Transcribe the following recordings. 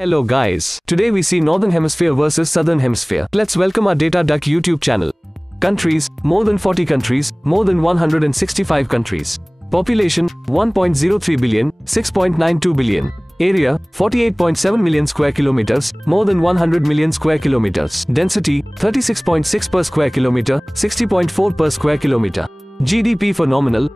Hello guys. Today we see Northern Hemisphere versus Southern Hemisphere. Let's welcome our Data Duck YouTube channel. Countries, more than 40 countries, more than 165 countries. Population, 1.03 billion, 6.92 billion. Area, 48.7 million square kilometers, more than 100 million square kilometers. Density, 36.6 per square kilometer, 60.4 per square kilometer. GDP for nominal,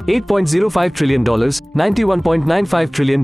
$8.05 trillion, $91.95 trillion.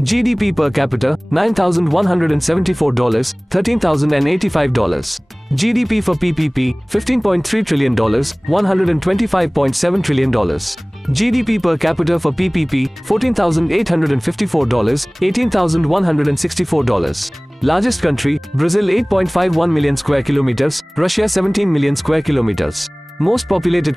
GDP per capita, $9,174, $13,085. GDP for PPP, $15.3 trillion, $125.7 trillion. GDP per capita for PPP, $14,854, $18,164. Largest country, Brazil 8.51 million square kilometers, Russia 17 million square kilometers. Most populated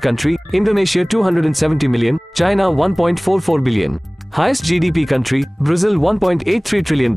country, Indonesia 270 million, China 1.44 billion. Highest GDP country, Brazil $1.83 trillion,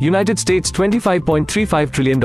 United States $25.35 trillion.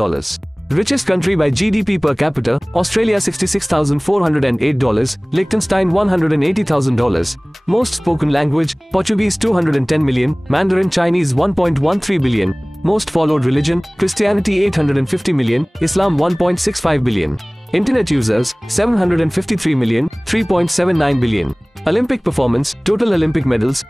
Richest country by GDP per capita, Australia $66,408, Liechtenstein $180,000. Most spoken language, Portuguese 210 million, Mandarin Chinese 1.13 billion. Most followed religion, Christianity 850 million, Islam 1.65 billion. Internet users, 753 million, 3.79 billion. Olympic performance, total Olympic medals,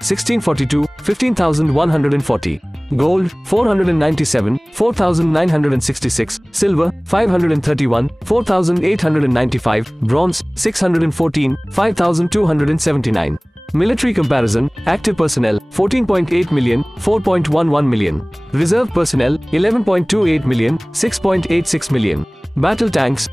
1642, 15,140. Gold, 497, 4,966. Silver, 531, 4,895. Bronze, 614, 5,279. Military comparison, active personnel, 14.8 million, 4.11 million. Reserve personnel, 11.28 million, 6.86 million. Battle tanks,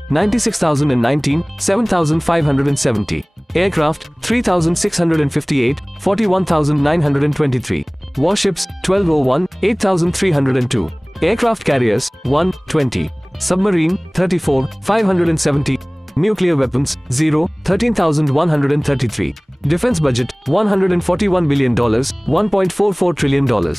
96,019, 7,570. Aircraft, 3,658, 41,923. Warships, 1201, 8,302. Aircraft carriers, 1, 20. Submarine, 34, 570. Nuclear weapons, 0, 13,133. Defense budget, $141 billion, $1.44 trillion.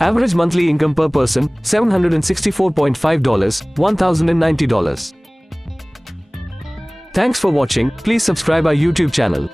Average monthly income per person, $764.5, $1,090. Thanks for watching, please subscribe our YouTube channel.